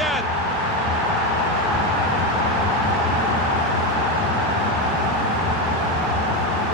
again.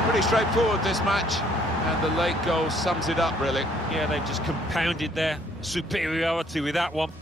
Pretty straightforward this match, and the late goal sums it up, really. Yeah, they've just compounded their superiority with that one.